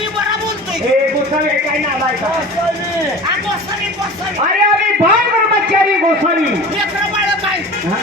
गोसावी बरा बोलतोय. हे गोसावी काय नाव आहे का? हा गोसावी गोसावी. अरे आम्ही बाल ब्रह्मचारी गोसावी. लेकरं बाळ काय? हा?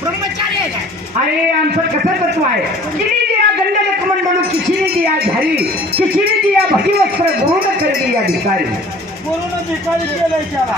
ब्रह्मचारी आहे काय? अरे आमचं कसं तत्व आहे? किनी दिया गंडक मंडळ किशिनी दिया झारी किशिनी दिया भटिवस्त्र गुरुन करली या भिकारी.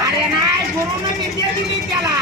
अरे नाही गुरुनं विद्या दिली त्याला.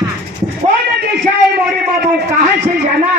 कौन देश है मोरे बाबू? कहाँ से जाना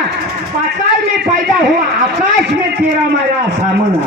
पाताल में पैदा हुआ आकाश में तेरा मेरा सामना।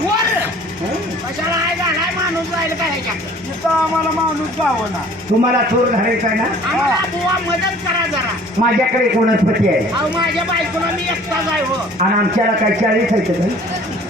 वर! कशाला आहे झालाय माणूस जाईल काय ह्याच्यात आम्हाला माणूस गावना तुम्हाला चोर धरायचा आहे ना? आम्हाला बुवा मदत करा जरा. माझ्याकडे एक वनस्पती आहे? अहो माझ्या बायकोला मी एकटाच आहे हो. आणि आमच्याला काय चाळीस आहे का?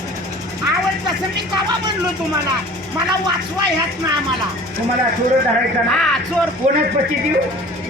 तसं मी कावा म्हणलो तुम्हाला? मला वाचवा ह्यात ना आम्हाला. तुम्हाला चोर धरायचा ना? हा चोर. वनस्पती देऊ?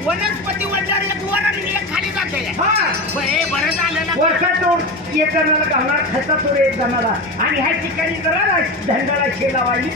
वनस्पती एक वर आणि एक खाली जाते हा. ब- हे बरं झालं ना. वर्षा चोर एक जणाला घालणार खचा चोर एक जणाला आणि ह्या ठिकाणी जरा धंदाला शेला वाढली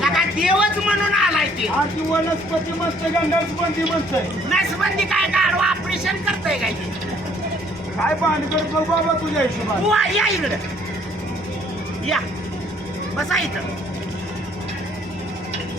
लगा देवच म्हणून आलाय ते. आधी वनस्पती मस्त गंगास्पती मस्त नसबंदी काय गाडवा ऑपरेशन करतय काय ते? काय भानगड बघ बाबा तुझ्या हिशोबात बुवा या इकडं. या. बसा इथं.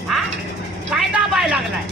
हा? काय दाबाय लागलाय?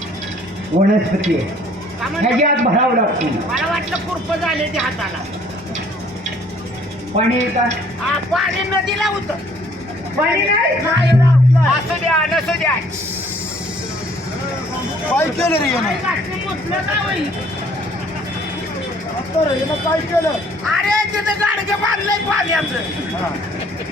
वनस्पती? ह्याची आत भरावं लागतो. मला वाटलं कुरप झाले ते हाताला. पाणी हा पाणी नदीला होत. पाणी नाही? नाही राव. असू द्या नसू द्या. काय केलं रे काय यानं घातलं मुतलं का बाई? आता रे यानं काय केलं? अरे तिथं गाडगे बांधलंय पाणी आमचं. हा.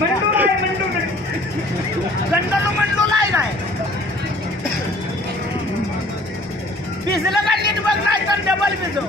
मंडूळ आहे मंडूळ गंडलो भिजलं का नीट बघ नाही तर डबल भिजव.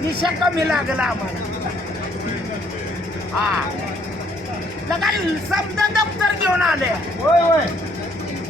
निशा कमी लागला आम्हाला. हा. लगा समजा दप्तर घेऊन आले. होय होय.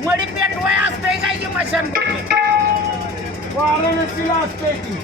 मडी पेटवाय असतंय काय की मशान वाराणसीला असते की.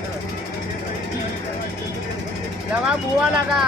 लगा बुवा लगा.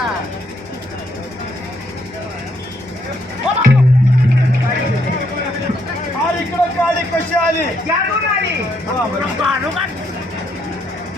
आली. जादून आली. हा, बरं. काढू का?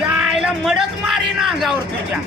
आईला मडत मारी ना अंगावर तुझ्या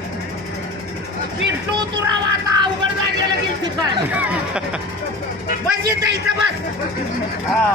पिट्टू तुला आता अवघड जागेला गेली ठिकाण बस इथं इथं बस. हा.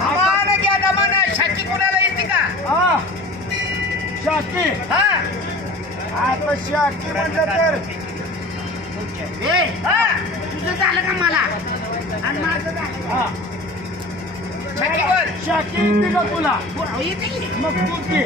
आम्हाला घ्या दमाना शाची कोणाला येते का? हा. शाकी हा. आता शाकी म्हणलं तर ए हा. तुझं झालं का मला? आणि माझं झालं? हा. शाकी येते का तुला? मग तू की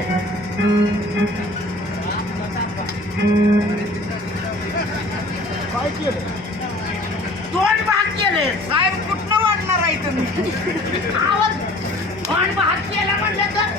काय केलं? दोन भाग केले. साहेब कुठनं वाढणार आहे तुम्ही? आवाज. दोन भाग केला म्हणलं तर?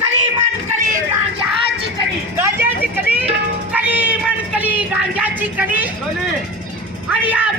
कली मन कली गांजाची कली गांजाची कली कली मन कली गांजाची कली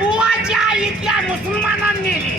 कली आणि या बुवाच्या इथल्या मुसलमानांनी नेली.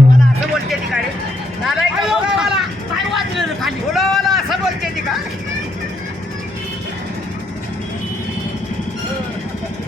मला असं बोलते ती काय? काय वाजलं रे खाली? मुलावाला असं बोलते ती का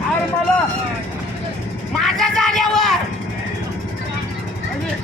अरे मला माझं झाल्यावर.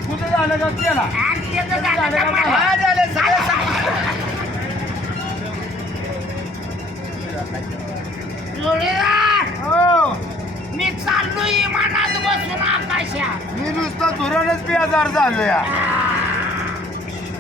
कुठं झालं का केला आणि त्याचं झालं का मला? हा, झालं, मी नुसतं धुरणच आजार झालो या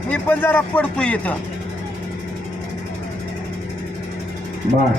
मी पण जरा पडतो इथं. बस.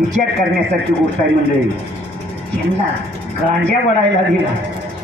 विचार करण्यासारखी गोष्ट आहे म्हणजे. मंडळी त्यांना गांज्या वडायला दिला.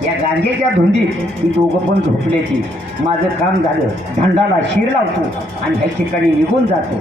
या गांजेच्या धुंदीत ही दोघं पण झोपल्याची माझं काम झालं. धंडाला शिर लावतो आणि ह्या ठिकाणी निघून जातो.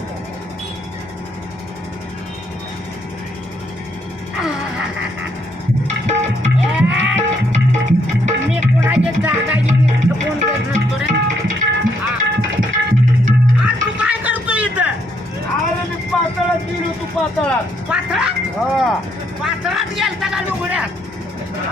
पातळात. पाथळात हा. पाथळात गेलता का लुगड्यात?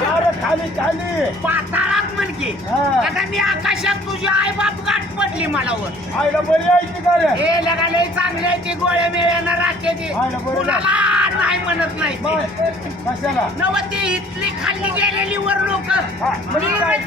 अरे खाली खाली. पाताळात म्हणके हा. आता मी आकाशात तुझी आई बाप गाठ पडली मला वर. आईला बरी यायची का रे? हे लगाले चांगले ते गोळ्या मिळ्यानं राख्याचे हा ना, बरोबर. कुणाला नाही म्हणत नाही ते. कशाला? नव ते इथली खाल्ली गेलेली वर लोक. हा, म्हणजे काय?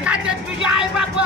तुझी आई बाप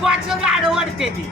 गोच गाड वडते ती.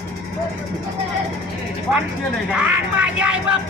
वाट केलंय का? आणि माझी आई बाप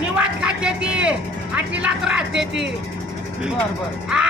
निवात खाते ती. हाटीला त्रास देते बर बर. हा